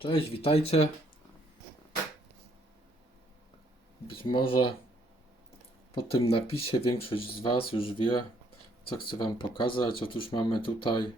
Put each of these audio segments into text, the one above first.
Cześć, witajcie. Być może po tym napisie większość z Was już wie, co chcę Wam pokazać. Otóż mamy tutaj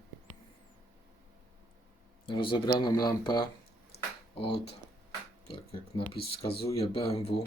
rozebraną lampę od, tak jak napis wskazuje, BMW.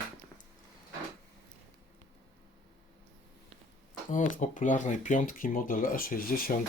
Od popularnej piątki model E60.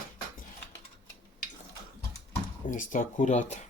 Jest to akurat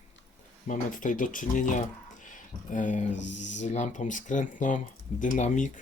Mamy tutaj do czynienia e, z lampą skrętną Dynamic,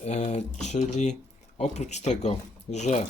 e, czyli oprócz tego, że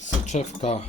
soczewka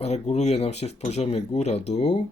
reguluje nam się w poziomie góra-dół,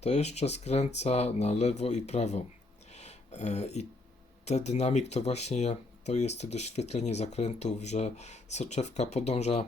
to jeszcze skręca na lewo i prawo. E, I ten dynamik to właśnie to jest doświetlenie zakrętów, że soczewka podąża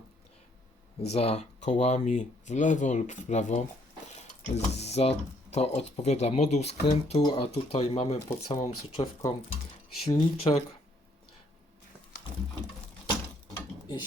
za kołami w lewo lub w prawo. Za to odpowiada moduł skrętu, a tutaj mamy pod samą soczewką silniczek i,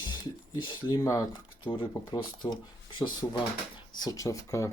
i ślimak, który po prostu przesuwa soczewkę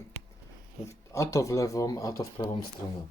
a to w lewą, a to w prawą stronę.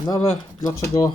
No ale dlaczego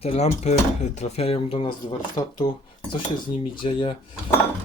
te lampy trafiają do nas do warsztatu? Co się z nimi dzieje?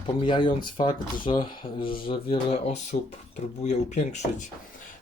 Pomijając fakt, że, że wiele osób próbuje upiększyć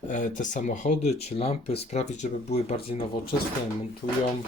e, te samochody czy lampy, sprawić, żeby były bardziej nowoczesne, montują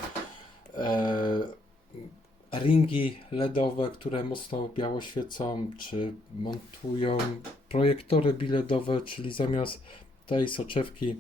e, ringi LEDowe, które mocno biało świecą, czy montują projektory biledowe, czyli zamiast tej soczewki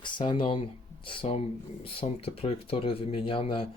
Xenon są, są te projektory wymieniane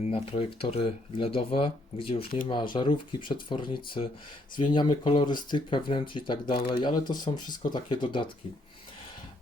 na projektory LEDowe, gdzie już nie ma żarówki, przetwornicy, zmieniamy kolorystykę wnętrz i tak dalej, ale to są wszystko takie dodatki.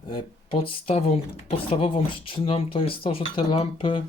E, Podstawą, podstawową przyczyną to jest to, że te lampy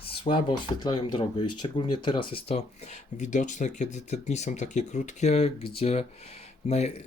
słabo oświetlają drogę i szczególnie teraz jest to widoczne, kiedy te dni są takie krótkie, gdzie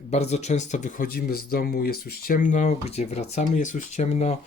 bardzo często wychodzimy z domu, jest już ciemno, gdzie wracamy, jest już ciemno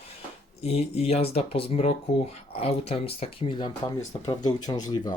i, i jazda po zmroku autem z takimi lampami jest naprawdę uciążliwa.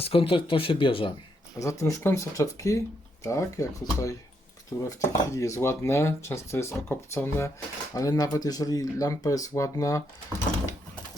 Skąd to, to się bierze? Za tym szkłem soczewki, tak, jak tutaj, które w tej chwili jest ładne, często jest okopcone, ale nawet jeżeli lampa jest ładna,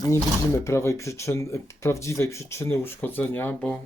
nie widzimy prawej przyczyn, prawdziwej przyczyny uszkodzenia, bo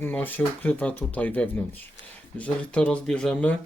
no się ukrywa tutaj wewnątrz. Jeżeli to rozbierzemy,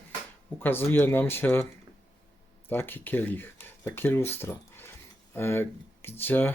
ukazuje nam się taki kielich, takie lustro, e, gdzie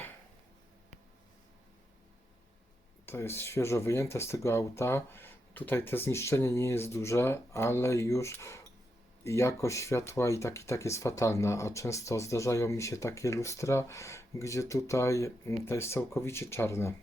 to jest świeżo wyjęte z tego auta. Tutaj te zniszczenie nie jest duże, ale już jakość światła i tak i tak jest fatalna, a często zdarzają mi się takie lustra, gdzie tutaj mm, to jest całkowicie czarne.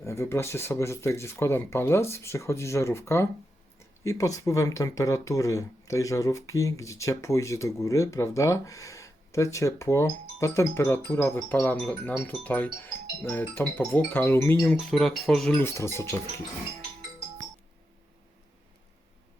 E, Wyobraźcie sobie, że tutaj gdzie wkładam palec, przychodzi żarówka i pod wpływem temperatury tej żarówki, gdzie ciepło idzie do góry, prawda? Te ciepło, ta temperatura wypala nam tutaj e, tą powłokę aluminium, która tworzy lustro soczewki.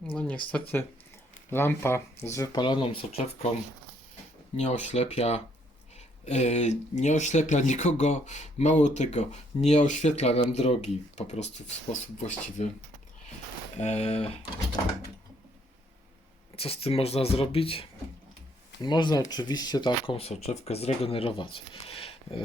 No niestety lampa z wypaloną soczewką nie oślepia e, nie oślepia nikogo, mało tego, nie oświetla nam drogi po prostu w sposób właściwy. E, co z tym można zrobić? Można oczywiście taką soczewkę zregenerować. E,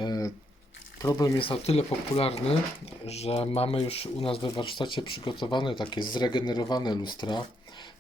Problem jest na tyle popularny, że mamy już u nas we warsztacie przygotowane takie zregenerowane lustra.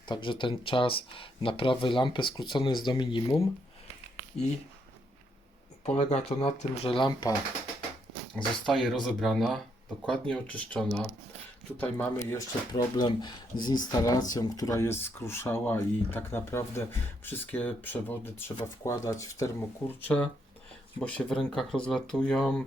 Także ten czas naprawy lampy skrócony jest do minimum i polega to na tym, że lampa zostaje rozebrana, dokładnie oczyszczona. Tutaj mamy jeszcze problem z instalacją, która jest skruszała i tak naprawdę wszystkie przewody trzeba wkładać w termokurcze, bo się w rękach rozlatują.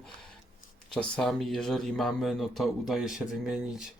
Czasami, jeżeli mamy, no to udaje się wymienić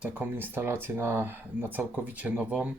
taką instalację na, na całkowicie nową.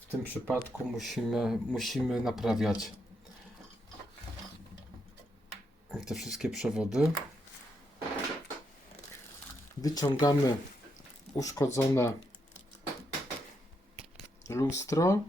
W tym przypadku musimy, musimy naprawiać te wszystkie przewody. Wyciągamy uszkodzone lustro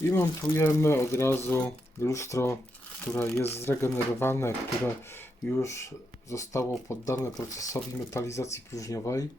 i montujemy od razu lustro, które jest zregenerowane, które już zostało poddane procesowi metalizacji próżniowej.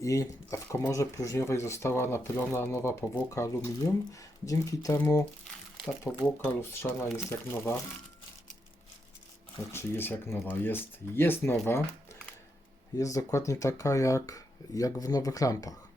i w komorze próżniowej została napylona nowa powłoka aluminium. Dzięki temu ta powłoka lustrzana jest jak nowa. Znaczy jest jak nowa, jest, jest nowa. Jest dokładnie taka jak, jak w nowych lampach.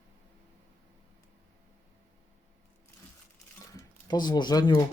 Po złożeniu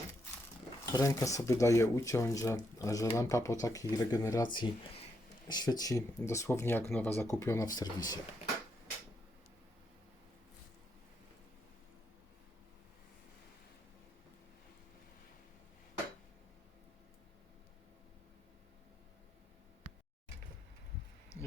rękę sobie daje uciąć, że, że lampa po takiej regeneracji świeci dosłownie jak nowa zakupiona w serwisie.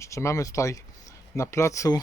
Jeszcze mamy tutaj na placu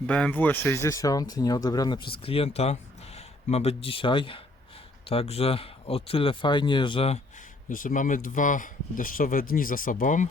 BMW E60 nieodebrane przez klienta. Ma być dzisiaj. Także o tyle fajnie, że, że mamy dwa deszczowe dni za sobą.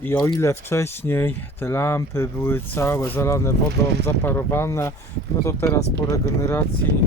I o ile wcześniej te lampy były całe zalane wodą, zaparowane, no to teraz po regeneracji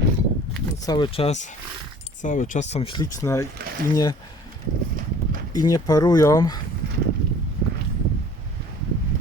no cały czas cały czas są śliczne i nie i nie parują.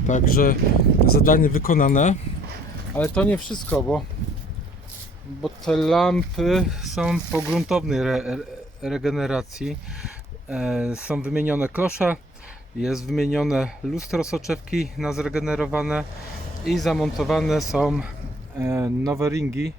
Także zadanie wykonane. Ale to nie wszystko, bo, bo te lampy są po gruntownej re, re, regeneracji. E, są wymienione klosze, jest wymienione lustro soczewki na zregenerowane i zamontowane są e, nowe ringi.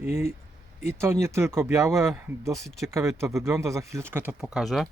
I, I to nie tylko białe, dosyć ciekawie to wygląda, za chwileczkę to pokażę.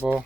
Bo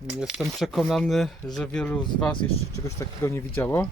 Jestem przekonany, że wielu z Was jeszcze czegoś takiego nie widziało.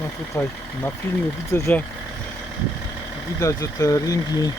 No tutaj na filmie widzę, że widać, że te ringi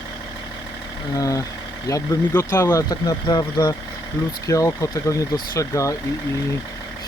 e, jakby migotały, ale tak naprawdę ludzkie oko tego nie dostrzega i, i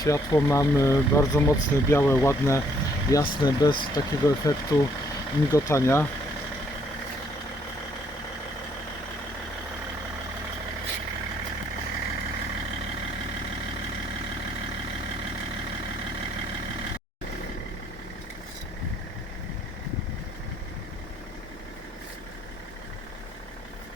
światło mamy bardzo mocne, białe, ładne, jasne, bez takiego efektu migotania.